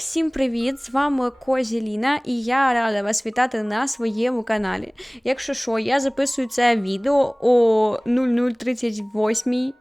Всім привіт! З вами Козі Ліна, і я рада вас вітати на своєму каналі. Якщо що, я записую це відео о 0038.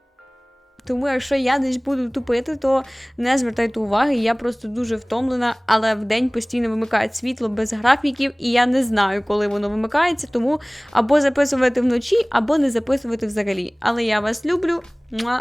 Тому якщо я десь буду тупити, то не звертайте уваги, я просто дуже втомлена, але в день постійно вимикають світло без графіків, і я не знаю, коли воно вимикається, тому або записувати вночі, або не записувати взагалі. Але я вас люблю,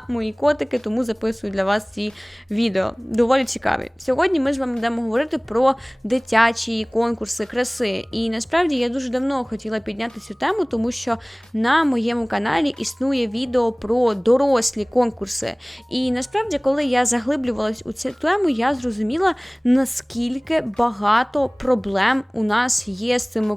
мої котики, тому записую для вас ці відео. Доволі цікаві. Сьогодні ми з вами будемо говорити про дитячі конкурси краси. І насправді я дуже давно хотіла підняти цю тему, тому що на моєму каналі існує відео про дорослі конкурси. І насправді, коли я заглиблювалась у цю тему, я зрозуміла, наскільки багато проблем у нас є з цими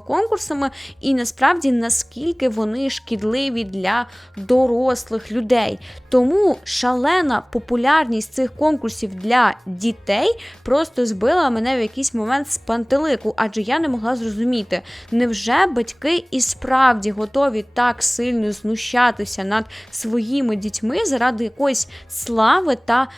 конкурсами, і насправді наскільки вони шкідливі для дорослих людей. Тому шалена популярність цих конкурсів для дітей просто збила мене в якийсь момент з пантелику, адже я не могла зрозуміти, невже батьки і справді готові так сильно знущатися над своїми дітьми заради якоїсь слави та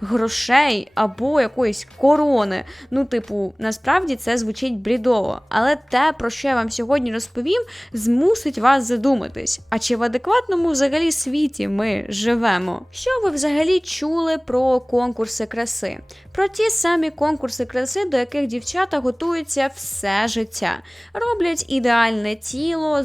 грошей або якоїсь корони. Ну, типу, насправді це звучить брідово. Але те, про що я вам сьогодні розповім, змусить вас задуматись. А чи в адекватному взагалі світі ми живемо? Що ви взагалі чули про конкурси краси? Про ті самі конкурси краси, до яких дівчата готуються все життя, роблять ідеальне тіло,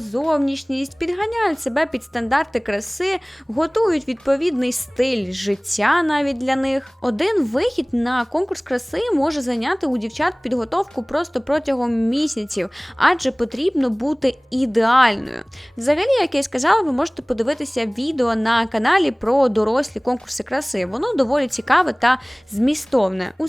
зовнішність, підганяють себе під стандарти краси, готують відповідний стиль життя навіть для них. Один вихід на конкурс краси може зайняти у дівчат підготовку просто протягом місяців, адже потрібно бути ідеальною. Взагалі, як я й сказала, ви можете подивитися відео на каналі про дорослі конкурси краси. Воно доволі цікаве та змістовне. У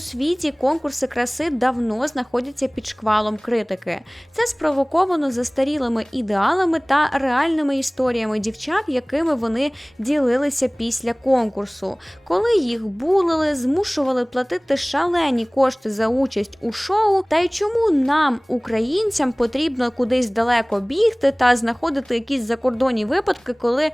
світі конкурси краси давно знаходяться під шквалом критики. Це спровоковано застарілими ідеалами та реальними історіями дівчат, якими вони ділилися після конкурсу, коли їх булили, змушували платити шалені кошти за участь у шоу. Та й чому нам, українцям, потрібно кудись далеко бігти та знаходити якісь закордонні випадки, коли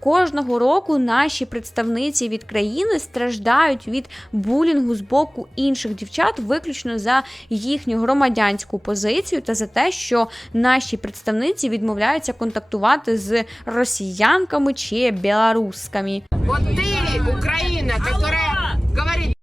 кожного року наші представниці від країни страждають від булінгу з боку інших дівчат, виключно за їхню громадянську позицію та за те, що наші представниці відмовляються контактувати з росіянками чи білорусками. Вот ты, Украина, которая говорит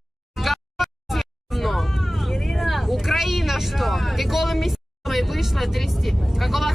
говно. Украина что? Ты голыми с***ой вышла трясти. Какого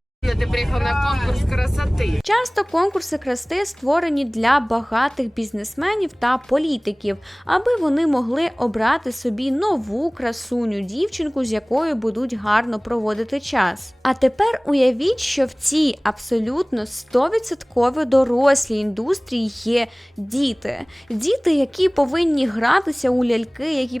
хрена ты приехал на конкурс красоты? Часто конкурси краси створені для багатих бізнесменів та політиків, аби вони могли обрати собі нову красуню дівчинку, з якою будуть гарно проводити час. А тепер уявіть, що в цій абсолютно 100% дорослій індустрії є діти. Діти, які повинні гратися у ляльки, які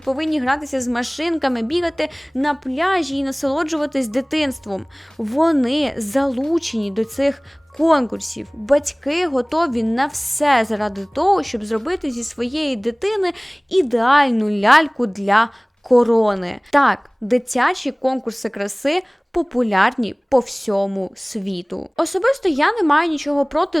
повинні гратися з машинками, бігати на пляжі і насолоджуватись дитинством. Вони залучені до цих конкурсів. Батьки готові на все заради того, щоб зробити зі своєї дитини ідеальну ляльку для корони. Так, дитячі конкурси краси. Популярні по всьому світу. Особисто я не маю нічого проти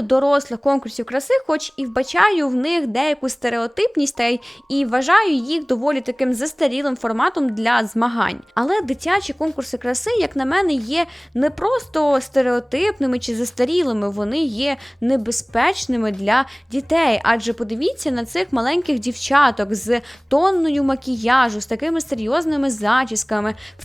дорослих конкурсів краси, хоч і вбачаю в них деяку стереотипність та і вважаю їх доволі таким застарілим форматом для змагань. Але дитячі конкурси краси, як на мене, є не просто стереотипними чи застарілими, вони є небезпечними для дітей. Адже подивіться на цих маленьких дівчаток з тонною макіяжу, з такими серйозними зачісками, в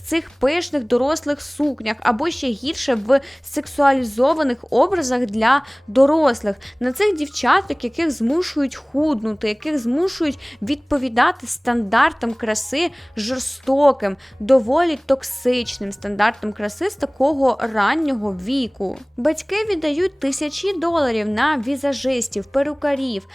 цих пишних дорослих сукнях, або ще гірше в сексуалізованих образах для дорослих, на цих дівчаток, яких змушують худнути, яких змушують відповідати стандартам краси жорстоким, доволі токсичним стандартам краси з такого раннього віку. Батьки віддають тисячі доларів на візажистів, перукарів,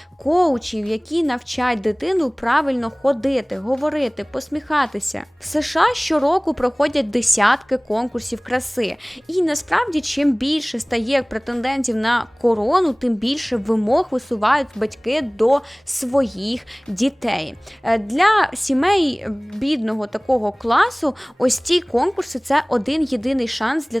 коучів, які навчать дитину правильно ходити, говорити, посміхатися. В США щороку проходять десятки конкурсів конкурсів краси. І насправді, чим більше стає претендентів на корону, тим більше вимог висувають батьки до своїх дітей. Е, Для сімей бідного такого класу, ось ці конкурси це один єдиний шанс для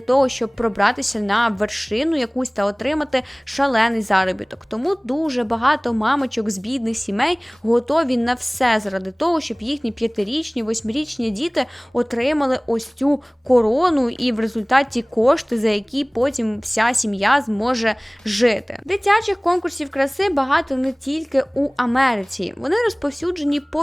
того, щоб пробратися на вершину якусь та отримати шалений заробіток. Тому дуже багато мамочок з бідних сімей готові на все заради того, щоб їхні п'ятирічні, восьмирічні діти отримали ось цю корону і в результаті кошти, за які потім вся сім'я зможе жити. Дитячих конкурсів краси багато не тільки у Америці, вони розповсюджені по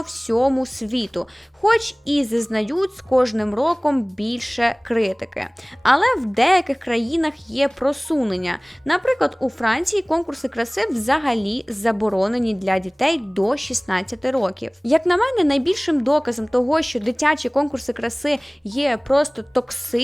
всьому світу, хоч і зазнають з кожним роком більше критики. Але в деяких країнах є просунення. Наприклад, у Франції конкурси краси взагалі заборонені для дітей до 16 років. Як на мене, найбільшим доказом того, що дитячі конкурси краси є просто токсичними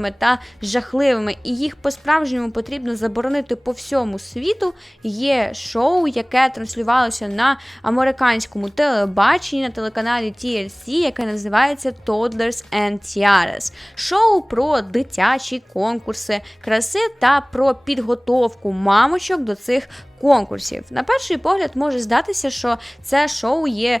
та жахливими, і їх по-справжньому потрібно заборонити по всьому світу, є шоу, яке транслювалося на американському телебаченні на телеканалі TLC, яке називається Toddlers and Tiaras. Шоу про дитячі конкурси краси та про підготовку мамочок до цих конкурсів. На перший погляд може здатися, що це шоу є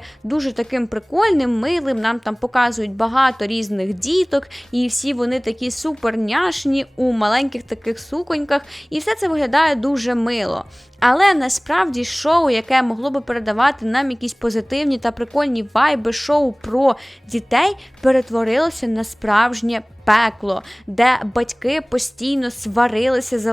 дуже таким прикольним, милим. Нам там показують багато різних діток, і всі вони такі суперняшні у маленьких таких суконьках, і все це виглядає дуже мило. Але насправді шоу, яке могло би передавати нам якісь позитивні та прикольні вайби, шоу про дітей, перетворилося на справжнє пекло, де батьки постійно сварилися за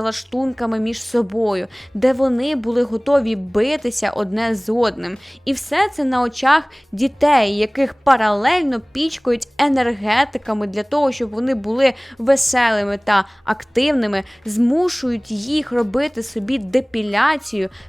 лаштунками між собою, де вони були готові битися одне з одним. І все це на очах дітей, яких паралельно пічкають енергетиками для того, щоб вони були веселими та активними, змушують їх робити собі депіляцію,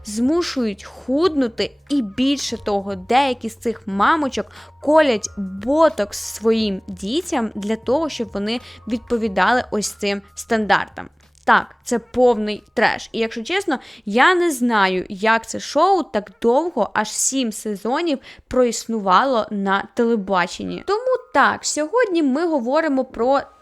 змушують худнути, і більше того, деякі з цих мамочок колять ботокс своїм дітям для того, щоб вони відповідали ось цим стандартам. Так, це повний треш. І якщо чесно, я не знаю, як це шоу так довго, аж сім сезонів проіснувало на телебаченні. Тому так, сьогодні ми говоримо про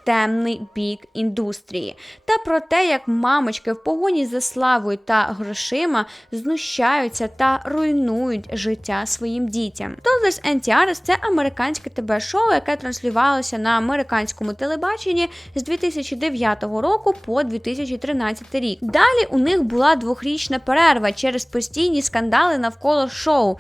темний бік індустрії та про те, як мамочки в погоні за славою та грошима знущаються та руйнують життя своїм дітям. Toddlers Tiaras – це американське ТБ-шоу, яке транслювалося на американському телебаченні з 2009 року по 2013 рік. Далі у них була двохрічна перерва через постійні скандали навколо шоу,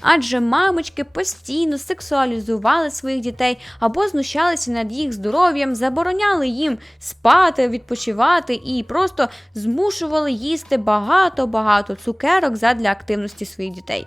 адже мамочки постійно сексуалізували своїх дітей або знущалися над їх здоров'ям, забороняли їм спати, відпочивати і просто змушували їсти багато-багато цукерок задля активності своїх дітей.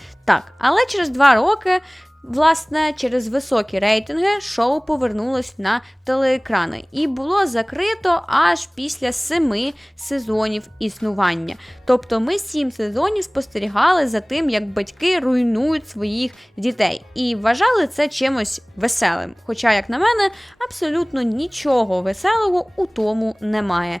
Так, але через два роки. Власне, через високі рейтинги шоу повернулось на телеекрани і було закрито аж після семи сезонів існування. Тобто ми сім сезонів спостерігали за тим, як батьки руйнують своїх дітей, і вважали це чимось веселим. Хоча, як на мене, абсолютно нічого веселого у тому немає.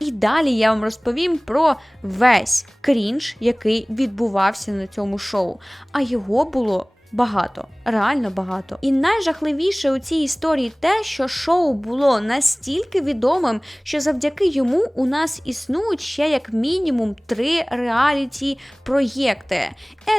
І далі я вам розповім про весь крінж, який відбувався на цьому шоу. А його було багато, реально багато. І найжахливіше у цій історії те, що шоу було настільки відомим, що завдяки йому у нас існують ще як мінімум три реаліті проєкти: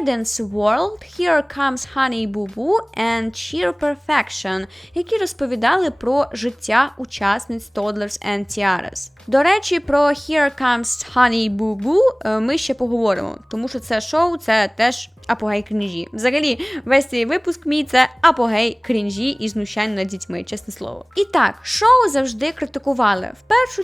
Eden's World, Here Comes Honey Boo Boo and Cheer Perfection, які розповідали про життя учасниць Toddlers and Tiaras. До речі, про Here Comes Honey Boo Boo е, ми ще поговоримо, тому що це шоу це теж апогей крінжі. Взагалі, весь цей випуск мій це апогей крінжі і знущань над дітьми, чесне слово. І так, шоу завжди критикували. В першу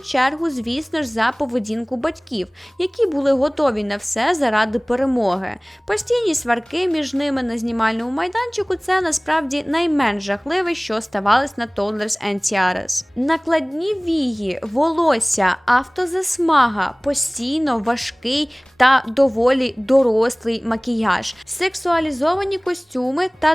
чергу, звісно ж, за поведінку батьків, які були готові на все заради перемоги. Постійні сварки між ними на знімальному майданчику це насправді найменш жахливе, що ставалось на Toddlers and Tiaras. Накладні вії, волосся, автозасмага, постійно важкий та доволі дорослий макіяж. Сексуалізовані костюми та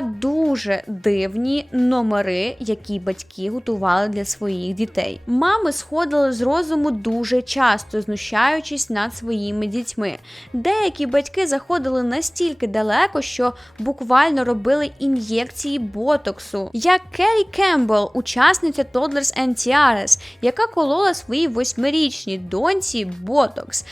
дуже дивні номери, які батьки готували для своїх дітей. Мами сходили з розуму дуже часто, знущаючись над своїми дітьми. Деякі батьки заходили настільки далеко, що буквально робили ін'єкції ботоксу, як Керрі Кембл, учасниця Toddlers and Tiaras, яка колола своїй восьмирічній доньці ботокс,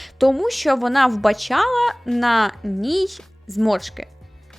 тому що вона вбачала на ній зморшки.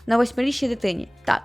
На восьмирічній дитині, так.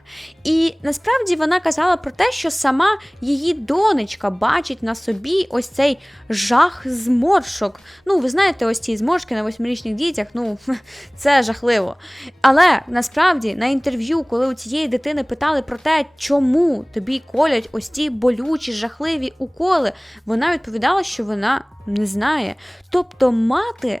І насправді вона казала про те, що сама її донечка бачить на собі ось цей жах зморшок. Ну, ви знаєте, ось ці зморшки на восьмирічних дітях, ну це жахливо. Але насправді на інтерв'ю, коли у цієї дитини питали про те, чому тобі колять ось ці болючі, жахливі уколи, вона відповідала, що вона не знає. Тобто мати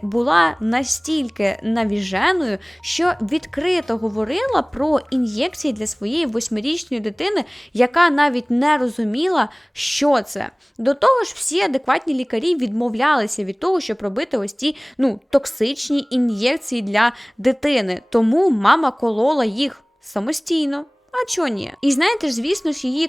була настільки навіженою, що відкрито говорила про ін'єкції для своєї восьмирічної дитини, яка навіть не розуміла, що це. До того ж, всі адекватні лікарі відмовлялися від того, щоб робити ось ці ну, токсичні ін'єкції для дитини. Тому мама колола їх самостійно. А чого ні? І знаєте ж, звісно ж, її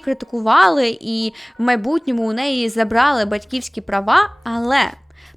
критикували, і в майбутньому у неї забрали батьківські права, але.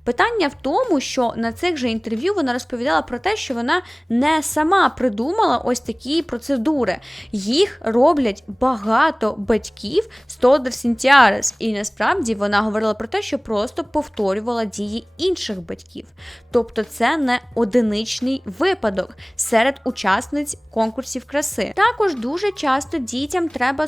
Питання в тому, що на цих же інтерв'ю вона розповідала про те, що вона не сама придумала ось такі процедури. Їх роблять багато батьків з and Tiaras. І насправді вона говорила про те, що просто повторювала дії інших батьків. Тобто це не одиничний випадок серед учасниць конкурсів краси. Також дуже часто дітям треба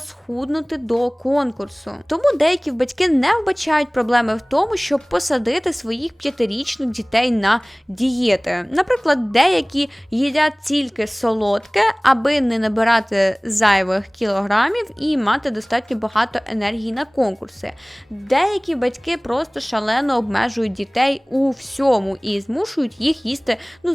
схуднути до конкурсу. Тому деякі батьки не вбачають проблеми в тому, щоб посадити своїх п'ятирічних дітей на дієти. Наприклад, деякі їдять тільки солодке, аби не набирати зайвих кілограмів і мати достатньо багато енергії на конкурси. Деякі батьки просто шалено обмежують дітей у всьому і змушують їх їсти, ну,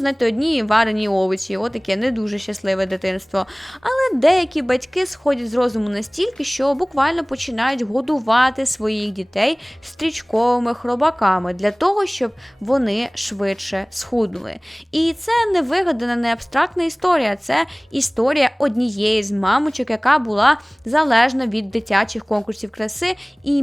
знаєте, одні варені овочі, отаке не дуже щасливе дитинство. Але деякі батьки сходять з розуму настільки, що буквально починають годувати своїх дітей стрічковими хробаками для того, щоб вони швидше схуднули. І це не вигадана, не абстрактна історія, це історія однієї з мамочок, яка була залежна від дитячих конкурсів краси і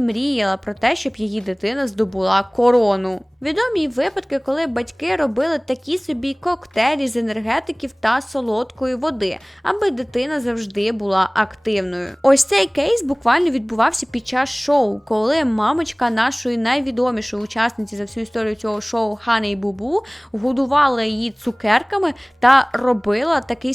мріяла про те, щоб її дитина здобула корону. Відомі випадки, коли батьки робили такі собі коктейлі з енергетиків та солодкої води, аби дитина завжди була активною. Ось цей кейс буквально відбувався під час шоу, коли мамочка нашої найвідомішої учасниці за всю історію цього шоу Хани Бубу годувала її цукерками та робила такий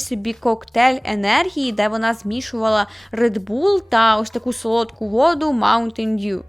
собі коктейль енергії, де вона змішувала Red Bull та ось таку солодку воду Mountain Dew.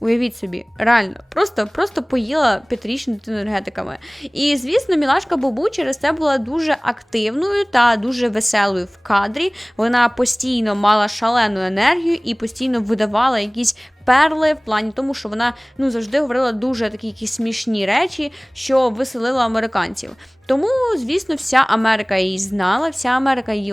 Уявіть собі, реально, просто просто поїла п'ятирічну дитину енергетиками. І звісно, мілашка Бобу через це була дуже активною та дуже веселою в кадрі. Вона постійно мала шалену енергію і постійно видавала якісь. Перли в плані тому, що вона ну завжди говорила дуже такі якісь смішні речі, що веселила американців. Тому, звісно, вся Америка її знала, вся Америка її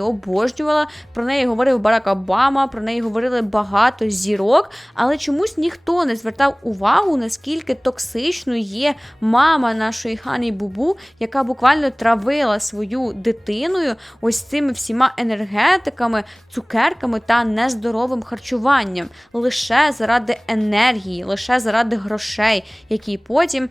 обожнювала. Про неї говорив Барак Обама, про неї говорили багато зірок, але чомусь ніхто не звертав увагу, наскільки токсичною є мама нашої Хані Бубу, яка буквально травила свою дитиною ось цими всіма енергетиками, цукерками та нездоровим харчуванням лише заради енергії, лише заради грошей, які потім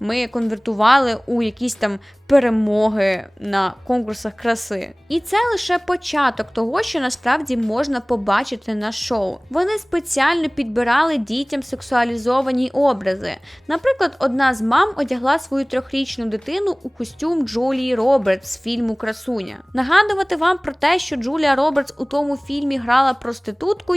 ми конвертували у якісь там перемоги на конкурсах краси. І це лише початок того, що насправді можна побачити на шоу. Вони спеціально підбирали дітям сексуалізовані образи. Наприклад, одна з мам одягла свою трьохрічну дитину у костюм Джулії Робертс з фільму Красуня. Нагадувати вам про те, що Джулія Робертс у тому фільмі грала проститутку,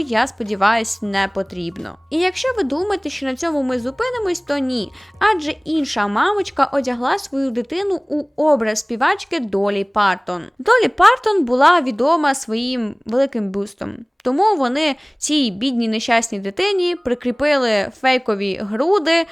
я сподіваюсь, не потрібно. І якщо ви думаєте, що на цьому ми зупинимось, то ні. Адже інша мамочка одягла свою дитину у образ співачки Долі Партон. Долі Партон була відома своїм великим бюстом. Тому вони цій бідній нещасній дитині прикріпили фейкові груди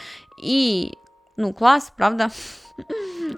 і. Ну, клас, правда?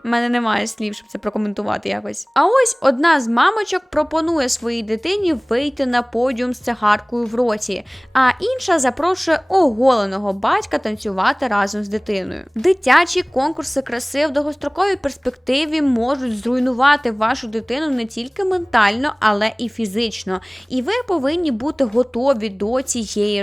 У мене немає слів, щоб це прокоментувати якось. А ось одна з мамочок пропонує своїй дитині вийти на подіум з цигаркою в роті, а інша запрошує оголеного батька танцювати разом з дитиною. Дитячі конкурси краси в довгостроковій перспективі можуть зруйнувати вашу дитину не тільки ментально, але і фізично. І ви повинні бути готові до цієї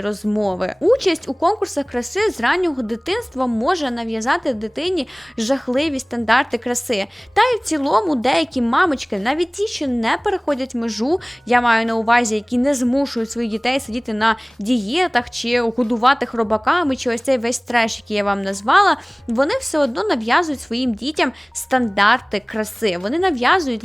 розмови. Участь у конкурсах краси з раннього дитинства може нав'язати дитині жахливі стандарти краси. Та й в цілому деякі мамочки, навіть ті, що не переходять межу, я маю на увазі, які не змушують своїх дітей сидіти на дієтах чи годувати хробаками, чи ось цей весь треш, який я вам назвала, вони все одно нав'язують своїм дітям стандарти краси. Вони нав'язують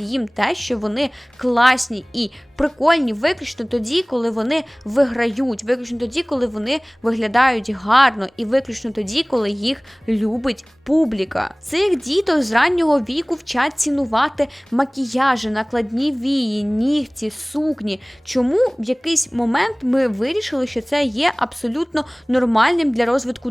їм те, що вони класні і прикольні виключно тоді, коли вони виграють, виключно тоді, коли вони виглядають гарно, і виключно тоді, коли їх любить публіка. Цих діток з раннього віку вчать цінувати макіяжі, накладні вії, нігті, сукні. Чому в якийсь момент ми вирішили, що це є абсолютно нормальним для розвитку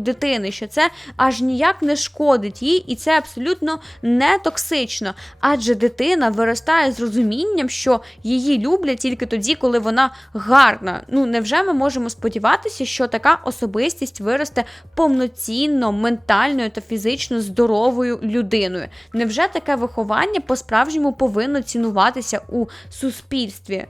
дитини, що це аж ніяк не шкодить їй, і це абсолютно не токсично. Адже дитина виростає з розумінням, що її люблять тільки тоді, коли вона гарна. Ну невже ми можемо сподіватися, що така особистість виросте повноцінно, ментальною та фізично здоровою людиною? Невже таке виховання по-справжньому повинно цінуватися у суспільстві?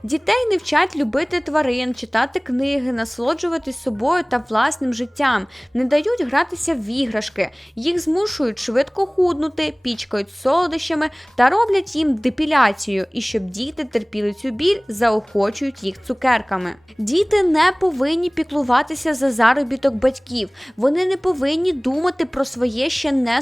Дітей не вчать любити тварин, читати книги, насолоджуватись собою та власним життям, не дають гратися в іграшки, їх змушують швидко худнути, пічкають солодощами та роблять їм депіляцію, і щоб діти терпіли цю біль, заохочують їх цукерками. Діти не повинні піклуватися за заробіток батьків, вони не повинні думати про своє ще не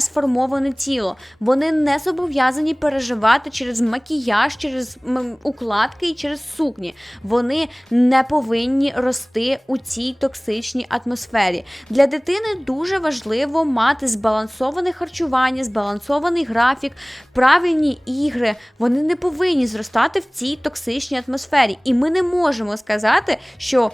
сформоване тіло. Вони не зобов'язані переживати через макіяж, через укладки і через сукні. Вони не повинні рости у цій токсичній атмосфері. Для дитини дуже важливо мати збалансоване харчування, збалансований графік, правильні ігри. Вони не повинні зростати в цій токсичній атмосфері. І ми не можемо сказати, що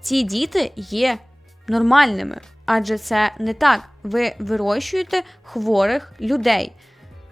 ці діти є нормальними. Адже це не так. Ви вирощуєте хворих людей.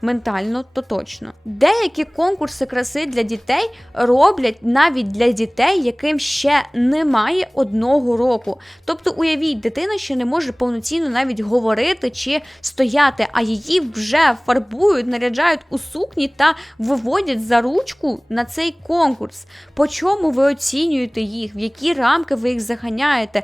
Ментально то точно. Деякі конкурси краси для дітей роблять навіть для дітей, яким ще немає одного року. Тобто, уявіть, дитина ще не може повноцінно навіть говорити чи стояти, а її вже фарбують, наряджають у сукні та виводять за ручку на цей конкурс. По чому ви оцінюєте їх, в які рамки ви їх заганяєте?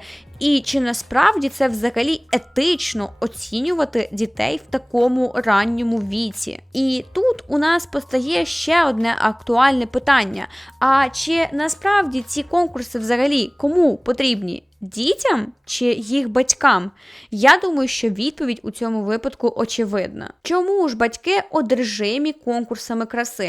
І чи насправді це взагалі етично оцінювати дітей в такому ранньому віці? І тут у нас постає ще одне актуальне питання: а чи насправді ці конкурси взагалі кому потрібні? Дітям чи їх батькам? Я думаю, що відповідь у цьому випадку очевидна. Чому ж батьки одержимі конкурсами краси?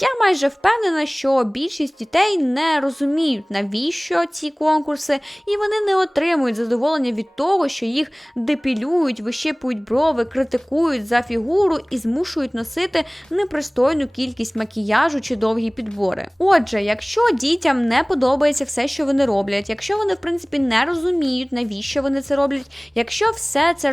Я майже впевнена, що більшість дітей не розуміють, навіщо ці конкурси, і вони не отримують задоволення від того, що їх депілюють, вищипують брови, критикують за фігуру і змушують носити непристойну кількість макіяжу чи довгі підбори. Отже, якщо дітям не подобається все, що вони роблять, якщо вони в принципі не розуміють, навіщо вони це роблять, якщо все це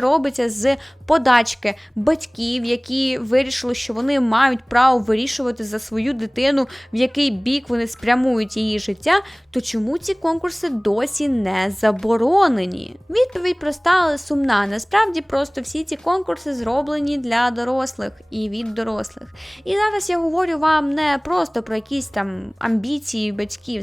робиться з подачки батьків, які вирішили, що вони мають право вирішувати за свою дитину, в який бік вони спрямують її життя, то чому ці конкурси досі не заборонені? Відповідь проста, але сумна. Насправді просто всі ці конкурси зроблені для дорослих і від дорослих. І зараз я говорю вам не просто про якісь там амбіції батьків.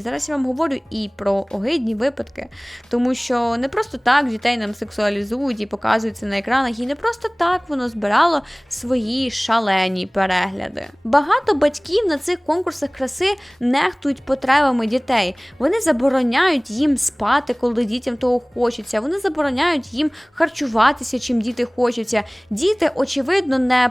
Зараз я вам говорю і про огидні випадки. Тому що не просто так дітей нам сексуалізують і показують це на екранах, і не просто так воно збирало свої шалені перегляди. Багато батьків на цих конкурсах краси нехтують потребами дітей. Вони забороняють їм спати, коли дітям того хочеться. Вони забороняють їм харчуватися, чим діти хочуться. Діти, очевидно, не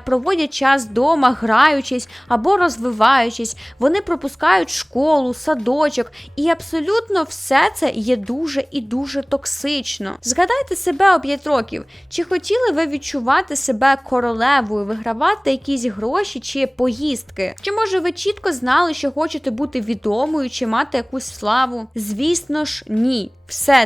проводять час вдома, граючись або розвиваючись. Вони пропускають школу, садочок, і абсолютно все це є дуже і дуже токсично. Згадайте себе у 5 років. Чи хотіли ви відчувати себе королевою, вигравати якісь гроші чи поїздки? Чи може ви чітко знали, що хочете бути відомою чи мати якусь славу? Звісно ж, ні. Все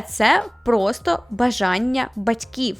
це просто бажання батьків.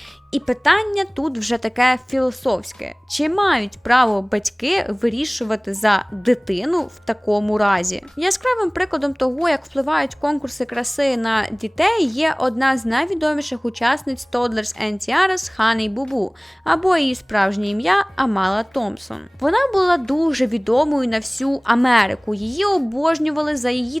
І питання тут вже таке філософське: чи мають право батьки вирішувати за дитину в такому разі? Яскравим прикладом того, як впливають конкурси краси на дітей, є одна з найвідоміших учасниць Toddlers and Tiaras Хани Бубу, або її справжнє ім'я Амала Томпсон. Вона була дуже відомою на всю Америку. Її обожнювали за її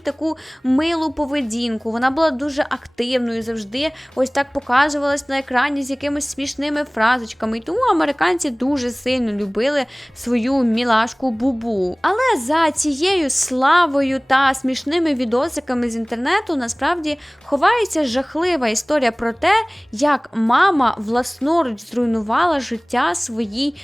таку милу поведінку. Вона була дуже активною, завжди ось так показувалась на екрані з якимись смішними фразочками. І тому американці дуже сильно любили свою мілашку Бубу. Але за цією славою та смішними відосиками з інтернету насправді ховається жахлива історія про те, як мама власноруч зруйнувала життя своїй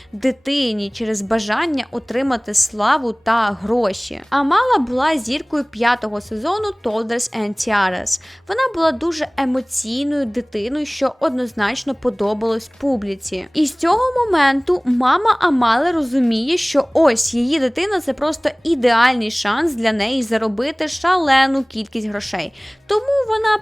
дитині через бажання отримати славу та гроші. Амала була зіркою п'ятого сезону Toddlers and Tiaras. Вона була дуже емоційною дитиною, що однозначно подобалось публіці. І з цього моменту мама Амали розуміє, що ось її дитина це просто ідеальний шанс для неї заробити шалену кількість грошей. Тому вона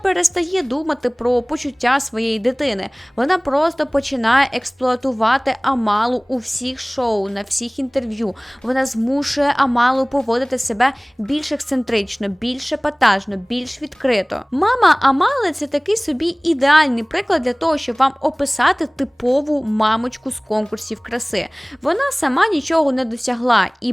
перестає думати про почуття своєї дитини. Вона просто починає експлуатувати Амалу у всіх шоу, на всіх інтерв'ю. Вона змушує Амалу поводити себе більш ексцентрично, більш епатажно, більш відкрито. Мама Амали це такий собі ідеальний приклад для того, щоб вам описати типову мамочку з конкурсів краси. Вона сама нічого не досягла і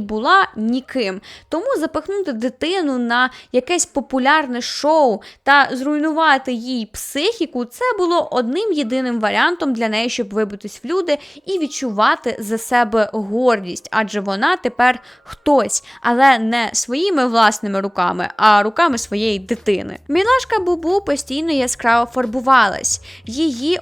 була ніким. Тому запихнути дитину на якесь популярне шоу та зруйнувати їй психіку, це було одним єдиним варіантом для неї, щоб вибитись в люди і відчувати за себе гордість, адже вона тепер хтось, але не своїми власними руками, а руками своєї дитини. Мілашка Бубу постійно яскраво фарбувалась. Її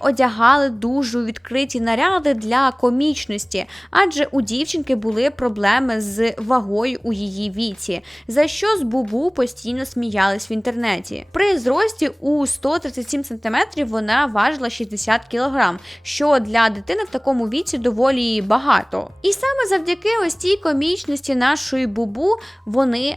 одягали дуже відкриті наряди для комічності, адже у дівчинки були проблеми з вагою у її віці, за що з Бубу постійно сміялись в інтернеті. При зрості у 137 см вона важила 60 кг, що для дитини в такому віці доволі багато. І саме завдяки ось цій комічності нашої Бубу вони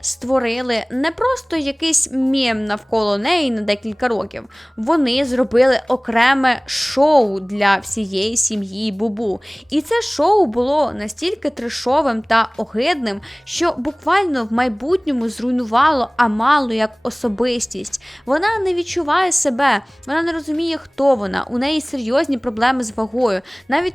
створили не просто якийсь мєм навколо неї декілька років. Вони зробили окреме шоу для всієї сім'ї Бубу. І це шоу було настільки трешовим та огидним, що буквально в майбутньому зруйнувало Амалу як особистість. Вона не відчуває себе, вона не розуміє, хто вона. У неї серйозні проблеми з вагою. Навіть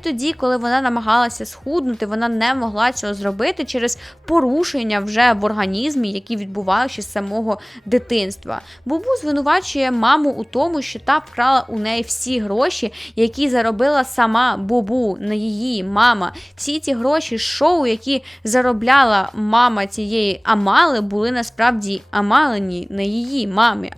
тоді, коли вона намагалася схуднути, вона не могла цього зробити через порушення вже в організмі, які відбувалися з самого дитинства. Бубу звинувачує маму у тому, що та вкрала у неї всі гроші, які заробила сама Бубу, не її мама. Всі ці гроші шоу, які заробляла мама цієї Амали, були насправді Амалені, не її мамі,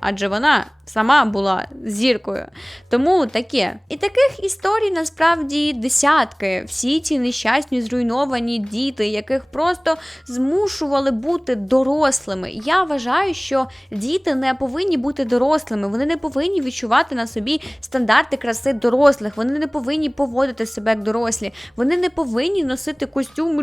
адже вона сама була зіркою. Тому таке. І таких історій насправді десятки. Всі ці нещасні зруйновані діти, яких просто змушували бути дорослими. Я вважаю, що діти не повинні бути дорослими, вони не повинні відчувати на собі стандарти краси дорослих, вони не повинні поводити себе як дорослі, вони не повинні носити костюми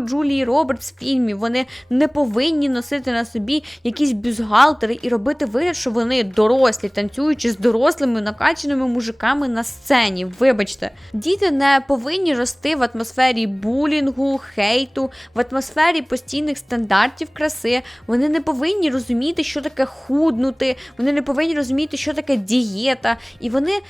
Джулії Робертс в фільмі, вони не повинні носити на собі якісь бюзгалтери і робити вигляд, що вони дорослі, танцюючи з дорослими накачаними мужиками на сцені. Вибачте, діти не повинні рости в атмосфері булінгу, хейту, в атмосфері постійних стандартів краси. Вони не повинні розуміти, що таке худнути, вони не повинні розуміти, що таке дієта, і вони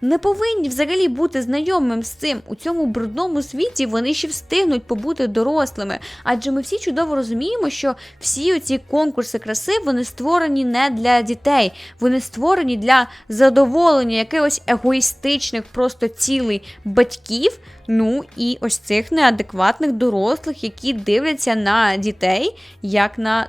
не повинні взагалі бути знайомим з цим. У цьому брудному світі вони ще встигнуть побути дорослими. Адже ми всі чудово розуміємо, що всі оці конкурси краси вони створені не для дітей, вони створені для задоволення якихось егоїстичних просто цілей батьків. Ну і ось цих неадекватних дорослих, які дивляться на дітей як на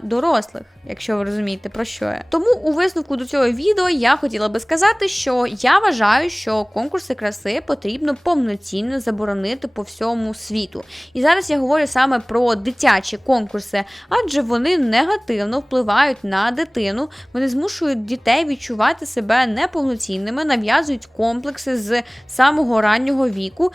дорослих, якщо ви розумієте про що я. Тому у висновку до цього відео я хотіла би сказати, що я вважаю, що конкурси краси потрібно повноцінно заборонити по всьому світу. І зараз я говорю саме про дитячі конкурси, адже вони негативно впливають на дитину, вони змушують дітей відчувати себе неповноцінними, нав'язують комплекси з самого раннього віку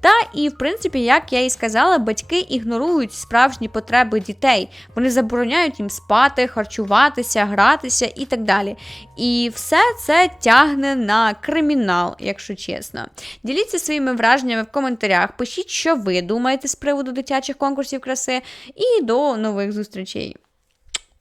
та і, в принципі, як я і сказала, батьки ігнорують справжні потреби дітей. Вони забороняють їм спати, харчуватися, гратися і так далі. І все це тягне на кримінал, якщо чесно. Діліться своїми враженнями в коментарях, пишіть, що ви думаєте з приводу дитячих конкурсів краси, і до нових зустрічей.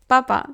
Па-па!